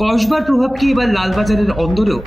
কসবার প্রভাব কি এবার লালবাজারের অন্দরেও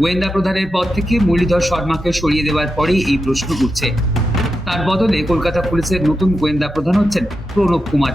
গোয়েন্দা প্রধানের পদ থেকে মুরলীধর শর্মাকে সরিয়ে দেওয়ার পরেই এই প্রশ্ন উঠছে। তার বদলে কলকাতা পুলিশের নতুন গোয়েন্দা প্রধান হচ্ছেন প্রণব কুমার।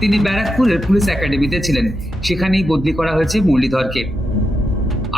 তিনি ব্যারাকপুরের পুলিশ একাডেমিতে ছিলেন। সেখানেই বদলি করা হয়েছে মুরলীধরকে।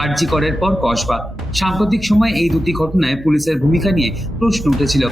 আরজি করের পর কসবা। সাম্প্রতিক সময় এই দুটি ঘটনায় পুলিশের ভূমিকা নিয়ে প্রশ্ন উঠেছিল।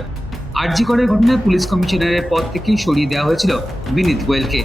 আরজি করের ঘটনায় পুলিশ কমিশনারের পদ থেকেই সরিয়ে দেওয়া হয়েছিল বিনীত গোয়েলকে।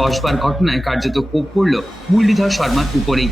কসবার ঘটনায় কার্যত কোপ পড়ল মুরলীধর শর্মার উপরেই।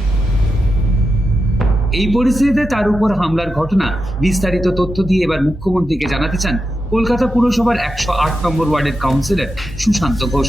এই পরিস্থিতিতে তার উপর হামলার ঘটনা, বিস্তারিত তথ্য দিয়ে এবার মুখ্যমন্ত্রীকে জানাতে চান কলকাতা পুরসভার একশো আট নম্বর ওয়ার্ডের কাউন্সিলর সুশান্ত ঘোষ।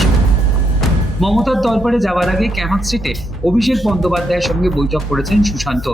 মমতার দরবারে যাওয়ার আগে ক্যামাক স্ট্রিটে অভিষেক বন্দ্যোপাধ্যায়ের সঙ্গে বৈঠক করেছেন সুশান্ত।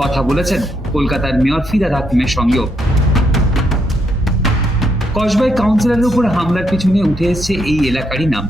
কথা বলেছেন কলকাতার মেয়র ফিরাদ হাকিমের সঙ্গেও। কসবাই কাউন্সিলরের উপর হামলার পিছনে উঠে এসেছে এই এলাকারই নাম।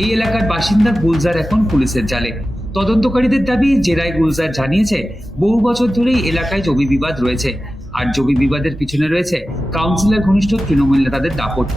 এই এলাকার বাসিন্দা গুলজার এখন পুলিশের জালে। তদন্তকারীদের দাবি, জেরায় গুলজার জানিয়েছে, বহু বছর ধরেই এলাকায় জমি বিবাদ রয়েছে। আর জমি বিবাদের পিছনে রয়েছে কাউন্সিলর ঘনিষ্ঠ তৃণমূল নেতাদের দাপট।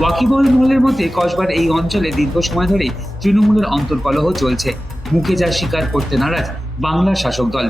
ওয়াকিবহল মহলের মতে, কসবার এই অঞ্চলে দীর্ঘ সময় ধরে তৃণমূলের অন্তর্কলহ চলছে। মুখে যা স্বীকার করতে নারাজ বাংলার শাসক দল।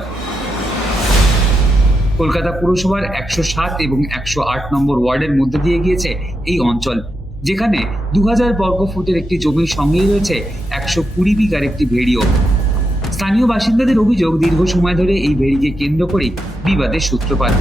কলকাতা পুরসভার একশো সাত এবং একশো আট নম্বর ওয়ার্ডের মধ্যে দিয়ে গিয়েছে এই অঞ্চল। যেখানে দু হাজার বর্গ ফুটের একটি জমির সঙ্গেই রয়েছে একশো কুড়ি বিঘার একটি ভেড়িও। স্থানীয় বাসিন্দাদের অভিযোগ, দীর্ঘ সময় ধরে এই ভেড়িকে কেন্দ্র করে বিবাদের সূত্রপাত।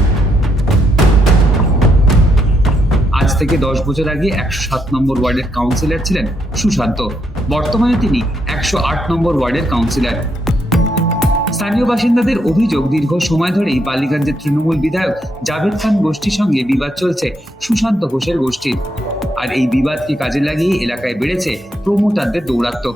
আজ থেকে দশ বছর আগে একশো সাত নম্বর ওয়ার্ডের কাউন্সিলর ছিলেন সুশান্ত। বর্তমানে তিনি একশো আট নম্বর ওয়ার্ডের কাউন্সিলর। স্থানীয় বাসিন্দাদের অভিযোগ, দীর্ঘ সময় ধরেই বালিগঞ্জের তৃণমূল বিধায়ক জাভেদ খান গোষ্ঠীর সঙ্গে বিবাদ চলছে সুশান্ত ঘোষের গোষ্ঠীর। আর এই বিবাদকে কাজে লাগিয়ে এলাকায় বেড়েছে প্রমোটারদের দৌরাত্ম্য।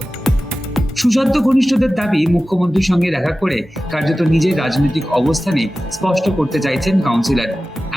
সুশান্ত ঘনিষ্ঠদের দাবি, মুখ্যমন্ত্রীর সঙ্গে দেখা করে কার্যত নিজের রাজনৈতিক অবস্থানে স্পষ্ট করতে চাইছেন কাউন্সিলর।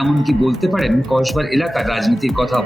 এমনকি বলতে পারেন, কসবার এলাকার রাজনীতির কথাও।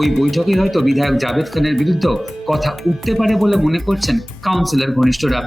ওই বৈঠকে হয়তো বিধায়ক জাভেদ খানের বিরুদ্ধে কথা উঠতে পারে বলে মনে করছেন কাউন্সিলর ঘনিষ্ঠরা।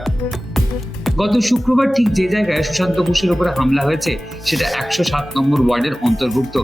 গত শুক্রবার ঠিক যে জায়গায় সুশান্ত ঘোষের উপরে হামলা হয়েছে, সেটা একশো সাত নম্বর ওয়ার্ডের অন্তর্ভুক্ত।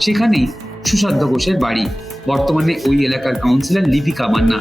সেখানেই সুশান্ত ঘোষের বাড়ি। বর্তমানে ওই এলাকার কাউন্সিলর লিপিকা মান্না।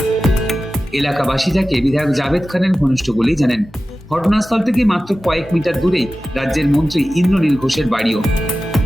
এলাকাবাসী যাকে বিধায়ক জাভেদ খানের ঘনিষ্ঠ বলেই জানেন। ঘটনাস্থল থেকে মাত্র কয়েক মিটার দূরেই রাজ্যের মন্ত্রী ইন্দ্রনীল ঘোষের বাড়িও।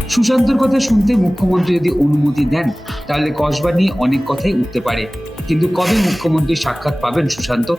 সুশান্তর কথা শুনতে মুখ্যমন্ত্রী যদি অনুমতি দেন, তাহলে কসবা নিয়ে অনেক কথাই উঠতে পারে। কিন্তু কবে মুখ্যমন্ত্রী সাক্ষাৎ পাবেন সুশান্ত?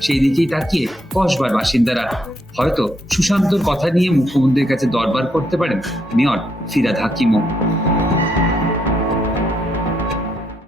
সেই দিকেই তাকিয়ে কসবার বাসিন্দারা। হয়তো সুশান্তর কথা নিয়ে মুখ্যমন্ত্রীর কাছে দরবার করতে পারেন মেয়র ফিরাদ হাকিমও।